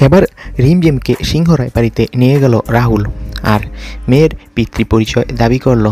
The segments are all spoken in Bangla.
এবার রিমঝিমকে সিংহরায় বাড়িতে নিয়ে গেল রাহুল আর মেয়ের পিতৃ পরিচয় দাবি করল।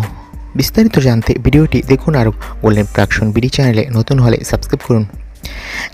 বিস্তারিত জানতে ভিডিওটি দেখুন আর গোল্ডেন প্রাকশন বিডি চ্যানেলে নতুন হলে সাবস্ক্রাইব করুন।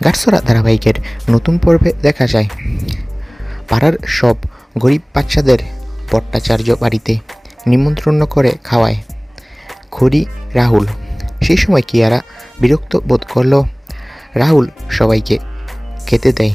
গাটসরা ধারাবাহিকের নতুন পর্বে দেখা যায়। পাড়ার সব গরিব বাচ্চাদের ভট্টাচার্য বাড়িতে নিমন্ত্রণ করে খাওয়ায় খড়ি রাহুল। সেই সময় কিয়ারা বিরক্ত বোধ করল, রাহুল সবাইকে খেতে দেয়।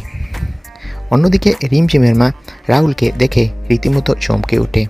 অন্যদিকে রিমঝিমের মা রাহুলকে দেখে রীতিমতো চমকে ওঠে।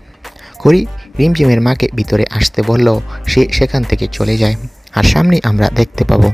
খড়ি রিমঝিমের মাকে ভিতরে আসতে বললেও সে সেখান থেকে চলে যায়, আর সামনে আমরা দেখতে পাবো।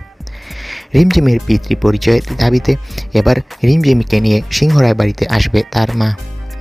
রিমঝিমের পিতৃ পরিচয়ের দাবিতে এবার রিমঝিমকে নিয়ে সিংহরায় বাড়িতে আসবে তার মা।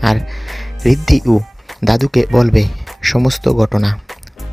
আর ঋদ্ধি ও দাদুকে বলবে সমস্ত ঘটনা।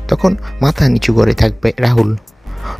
তখন মাথা নিচু করে থাকবে রাহুল।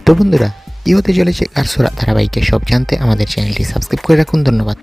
তো বন্ধুরা কী হতে চলেছে কারসোরা ধারাবাহিকে। সব জানতে আমাদের চ্যানেলটি সাবস্ক্রাইব করে রাখুন। ধন্যবাদ।